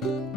นี่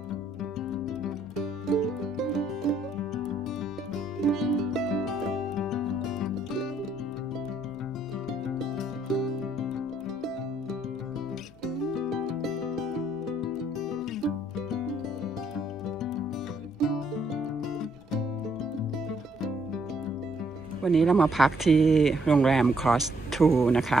วันนี้เรามาพักที่โรงแรม Cross 2 นะคะ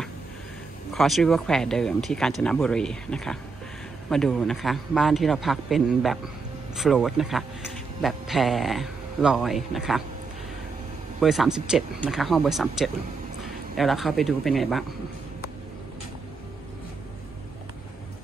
Cross River Square เดิมที่กาญจนบุรีนะคะ มาดูนะคะ บ้านที่เราพักเป็นแบบ float นะคะ แบบแพรลอยนะคะ เบอร์ 37 นะคะ ห้องเบอร์ 37 เดี๋ยวเราเข้าไปดูเป็นไงบ้าง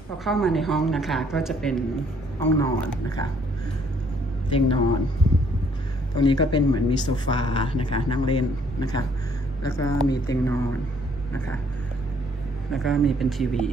พอเข้ามาในห้องนะคะ ก็จะเป็นห้องนอนนะคะ เตียงนอน รงนี้ก็เป็นเหมือนมีโซฟานะคะนั่งเล่นนะคะ แล้วก็มีเตียงนอนนะคะ แล้วก็มีเป็นทีวี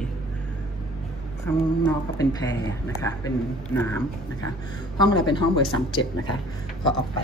ข้างนอกก็เป็นแพรนะคะ เป็นน้ำนะคะ ห้องเราเป็นห้องเบอร์สามเจ็ดนะคะพอออกไป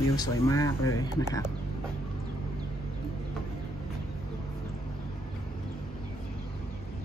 วิวสวยมากเลยนะคะ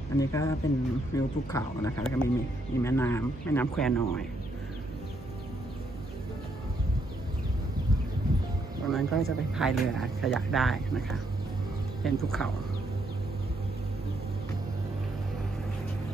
อันนี้ก็เป็นวิวภูเขานะคะ แล้วก็มีมีแม่น้ำแม่น้ำแควน้อย นั้นก็จะไปพายเรือขยักได้นะคะ เป็นภูเขา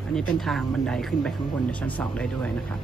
อันนี้เป็นทางบันไดขึ้นไปข้างบนในชั้นสองได้ด้วยนะคะ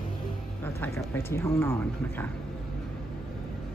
เราถ่ายกลับไปที่ห้องนอนนะคะ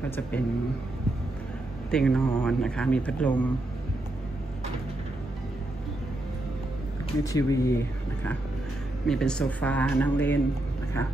ก็จะเป็นเตียงนอนนะคะ มีพัดลม มีทีวีนะคะ มีเป็นโซฟานั่งเล่นนะคะ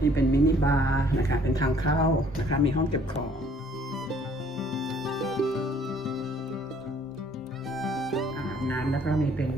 มีเป็นมินิบาร์นะคะ เป็นทางเข้านะคะ มีห้องเก็บของ ก็มีเป็น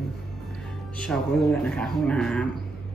shower นะคะห้องน้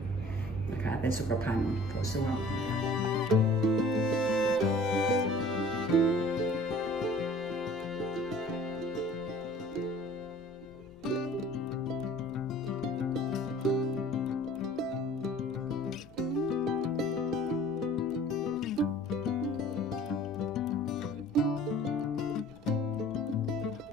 ำนะคะเป็นสุขภัณฑ์โถส้วมนะคะ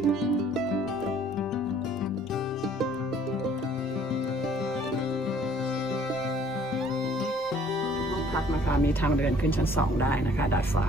พักนะคะมีทางเดินขึ้นชั้นสองได้นะคะ ดาดฟ้า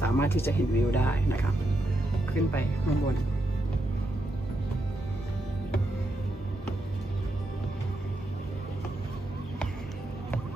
สามารถที่จะเห็นวิวได้นะคะขึ้นไปข้างบน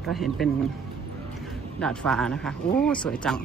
ก็เห็นเป็นดาดฟ้านะคะ โอ้ สวยจัง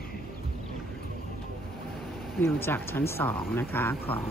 วิวจากชั้นสองนะคะของ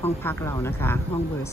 ห้องพักเรานะคะ ห้องเบอร์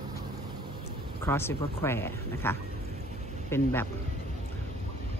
37 Cross River Square นะคะ เป็นแบบ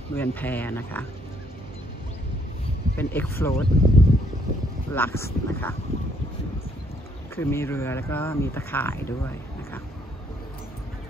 เรือนแพนะคะ เป็น X float Lux นะคะ คือมีเรือแล้วก็มีตะข่ายด้วยนะคะ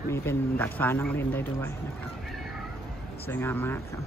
มีเป็นดัดฟ้านั่งเล่นได้ด้วยนะคะ สวยงามมากค่ะ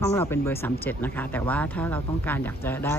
ห้องเราเป็นเบอร์ 37 นะคะ แต่ว่าถ้าเราต้องการอยากจะได้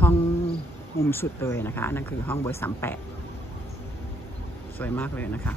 ห้องมุมสุดเลยนะคะ นั่นคือห้องเบอร์ 38 สวยมากเลยนะคะ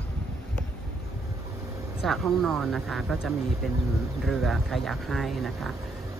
จากห้องนอนนะคะก็จะมีเป็นเรือคายักให้นะคะ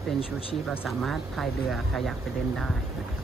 เป็นชูชีพเราสามารถพายเรือคายักไปเล่นได้นะคะ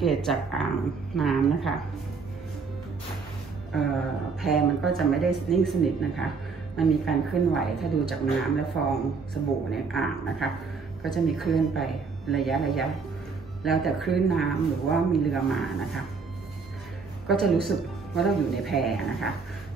เกตจากอ่างน้ำนะคะแพรมันก็จะไม่ได้นิ่งสนิทนะคะ มันมีการเคลื่อนไหวถ้าดูจากน้ำและฟองสบู่ในอ่างนะคะ ก็จะมีคลื่นไประยะระยะ แล้วแต่คลื่นน้ำหรือว่ามีเรือมานะคะ ก็จะรู้สึกว่าเราอยู่ในแพนะคะ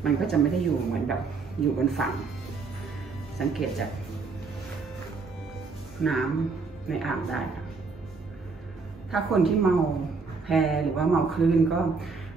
มันก็จะไม่ได้อยู่เหมือนแบบอยู่บนฝั่ง สังเกตจากน้ำในอ่างได้ค่ะถ้าคนที่เมา แพหรือว่าเมาคลื่นก็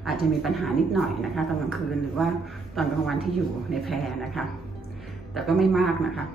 อาจจะมีปัญหานิดหน่อยนะคะตอนกลางคืนหรือว่าตอนกลางวันที่อยู่ในแพนะคะ แต่ก็ไม่มากนะคะ